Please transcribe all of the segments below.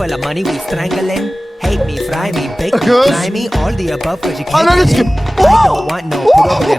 for the money, we strangling. Hate me, fry me, bake me, fry me, all the above, cause you can't in. I don't want no problem.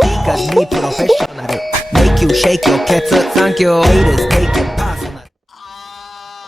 Because me professional. Make you shake your kettle, thank you. Haters take it personal.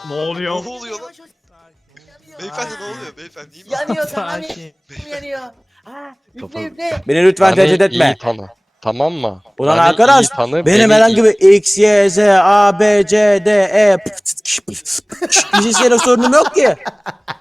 Ne oluyor? Ne oluyor lan? Beyefendi ne oluyor beyefendi? İyi mi? Yanıyor tamam Sakin. yanıyor. Ha, üfle üfle. Beni lütfen tehdit etme. iyi tanı. Tamam mı? Ulan Beni arkadaş, iyi tanı, Benim beni herhangi iyi- bir X, Y, Z, A, B, C, D, E Fiziksel sorunum yok ki.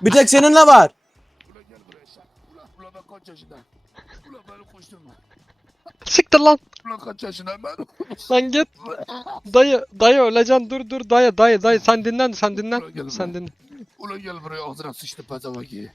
Bir tek seninle var. Ulan ben kaç yaşındayım? Ulan beni koşturma. Siktir lan. Ulan kaç yaşındayım ben? Lan git. Dayı, dayı öleceksin. Dur dur dayı, dayı, dayı. Sen dinlen, sen dinlen. Sen dinlen. Ulan gel buraya ağzına sıçtı pezavaki.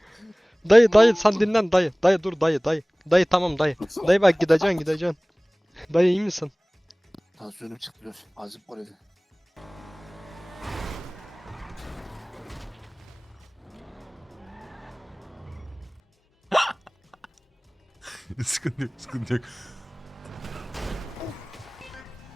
Dayı, dayı sen dinlen dayı. Dayı dur dayı, dayı. Dayı tamam dayı. Dayı bak gideceksin, gideceksin. Dayı iyi misin? Tansiyonum çıktı dur. Ağzım korudu. sıkıntı yok, sıkıntı yok.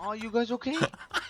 Are you guys okay?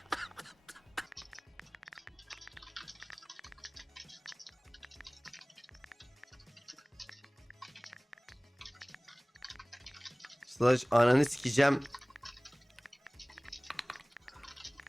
Slash ananı sikeceğim.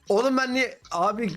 Oğlum ben niye abi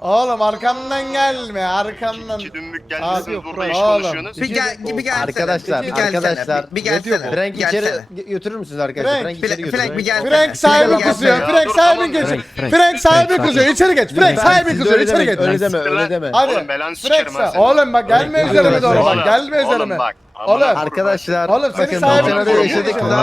Oğlum arkamdan gelme arkamdan. İki dümlük Abi, gelmişsiniz burada iş oğlum. konuşuyorsunuz. bir gel bir gelsene. Arkadaşlar, bir gelsene, arkadaşlar. Bir, bir gelsene. Frank bir gelsene. içeri götürür müsünüz arkadaşlar? Frank, Frank içeri Frank, götürün. Frank bir gelsene. Frank sahibi gelsene. kusuyor. Ya, Frank dur, sahibi tamam. kusuyor. Frank, sahibi kusuyor. İçeri geç. Frank sahibi kusuyor. İçeri geç. öyle deme, öyle deme. Hadi. Oğlum belanı Frank sikerim ben sa- seni. Oğlum bak gelme üzerime doğru bak. Gelme Oğlum üzerime. bak. Oğlum. Arkadaşlar, Oğlum seni bakın sahibi- bu senede koyayım. yaşadık, yaptırırım ben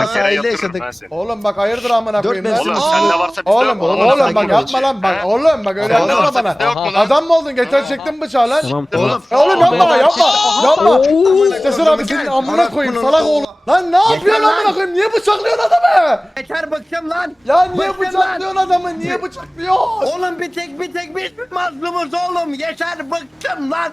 yaşadık. Oğlum bak hayırdır amına koyayım mevsim- lan. Oğlum sende varsa bizde Oğlum oğlum bak yapma lan bak. Ha? Oğlum bak öyle Sende yapma varsa bana. bizde yok mu lan? Adam mı oldun? Getir çektin bıçağı lan. Tamam Oğlum. Ya Oğlum yapma yapma. Yapma. Oğlum, bir senin amına koyayım salak oğlum. Lan ne yapıyorsun lan. amına koyayım? Niye bıçaklıyorsun adamı? Yeter bakacağım lan. Ya niye Bıçak lan. bıçaklıyorsun adamı? Niye bıçaklıyorsun? Oğlum bir tek bir tek biz mazlumuz oğlum. Yeter bıktım lan.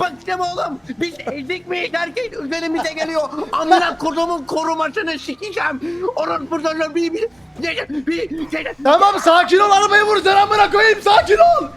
Bıktım oğlum. Biz ezik miyiz? Herkes üzerimize geliyor. Amına kodumun korumasını sikeceğim. Onun burada bir bir bir bir Tamam sakin ol arabayı vuracaksın amına koyayım sakin ol.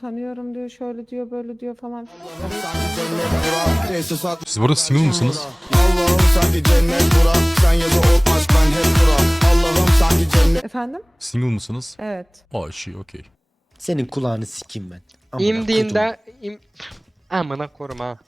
Tanıyorum diyor şöyle diyor böyle diyor falan. Siz burada single mısınız? Efendim? Single mısınız? Evet. Aa şey okey. Senin kulağını sikeyim ben. Amına İmdiğinde im... Amına korum ha.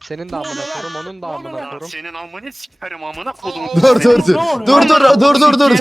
Senin de amına korum, onun da amına Ya korum. Senin amını sikerim amına kodum. Dur dur dur. Dur dur dur dur dur.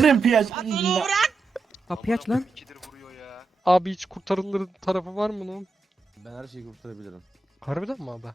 Kapıyı aç lan. İkidir vuruyor ya. Abi hiç kurtarılır tarafı var mı lan? Ben her şeyi kurtarabilirim. Harbiden mi abi?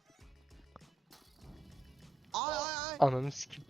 Ananı sikim.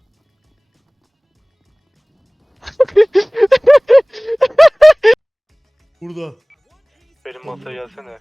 Burada. Benim masaya gelsene.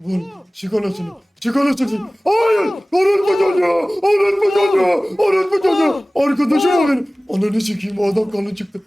Vur. Çikolatını. Çikolatını. Hayır. Orospu çocuğu. Orospu çocuğu. Orospu çocuğu. Arkadaşım o benim. Ananı sikeyim o adam kanı çıktı.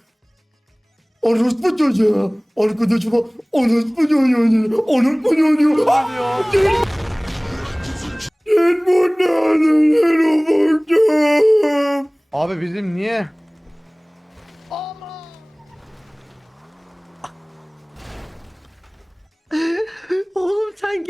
Orospu çocuğu. Arkadaşıma orospu çocuğu. Orospu çocuğu. Git buradan. Ben bakacağım. Abi bizim niye?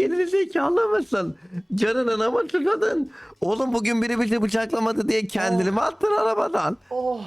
Geri zekalı mısın? Canını nama susadın. Oğlum bugün biri bizi bıçaklamadı diye kendini mi attın arabadan? Oh.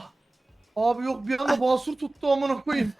Abi yok bir anda basur tuttu amına koyayım.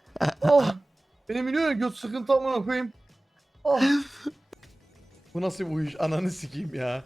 Oh. Benim iniyor ya göt sıkıntı amına koyayım. Oh. Bu nasıl bu iş? Ananı sikeyim ya.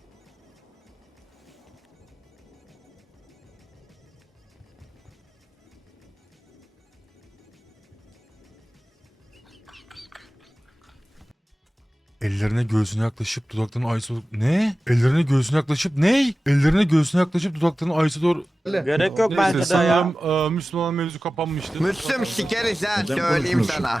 Ellerine göğsüne yaklaşıp dudaklarını ayısa Ne? Ellerine göğsüne yaklaşıp ne? Ellerine göğsüne yaklaşıp dudaklarını ayısa doğru. Gerek yok Neyse bence de ya. sanırım e, Müslüman mevzu kapanmıştı. Müslüm sikeriz ha söyleyeyim sana.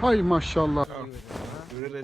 Hay maşallah.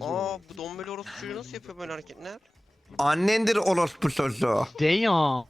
Aa bu dombeli orospu çocuğu nasıl yapıyor böyle hareketler? Annendir orospu çocuğu. Damn.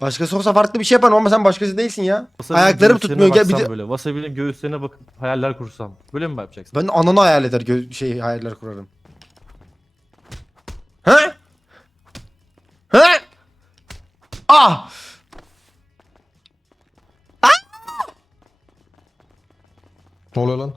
Başkası olsa farklı bir şey yaparım ama sen başkası değilsin ya. Ayaklarım tutmuyor. Gel bir de böyle. Wasabi'nin göğüslerine bakıp hayaller kursam. Böyle mi yapacaksın? ben ananı hayal eder gö- şey hayaller kurarım. Ah! Ne oluyor lan?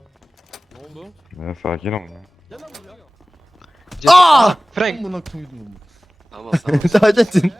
sakin ol. Aa! Frank. Buna koydum. Tamam tamam.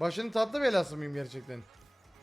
Başının tatlı belası mıyım gerçekten?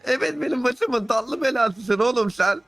Evet benim başımın tatlı belasısın oğlum sen.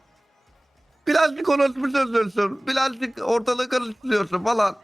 Birazcık orospu sözlüyorsun. Birazcık ortalığı karıştırıyorsun falan.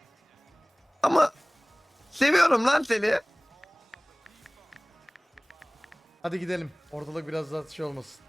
Ama seviyorum lan seni. Hadi gidelim. Ortalık biraz daha şey olmasın.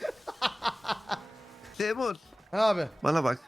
Temur Ha abi. bana bak.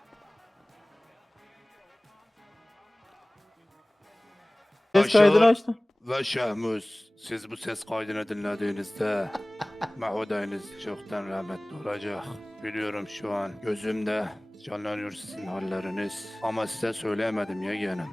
Ses kaydını açtım. Ve Şahmuz, siz bu ses kaydını dinlediğinizde Mahudayınız çoktan rahmetli olacak. Biliyorum şu an gözümde canlanıyor sizin halleriniz. Ama size söyleyemedim yeğenim.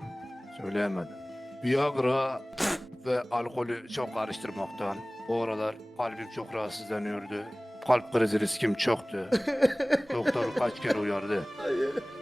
Söyleyemedim. Viagra ve alkolü çok karıştırmaktan. O aralar kalbim çok rahatsızlanıyordu. Kalp krizi riskim çoktu. Doktor kaç kere uyardı.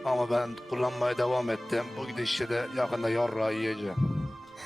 Ama ben kullanmaya devam ettim. Bu gidişle de yakında yarrağı yiyeceğim.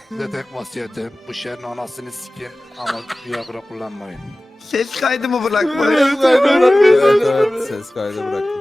Size tek vasiyetim bu şehrin anasını sikin ama Viagra kullanmayın. Ses kaydımı bırakma. Evet evet ses kaydı bıraktım.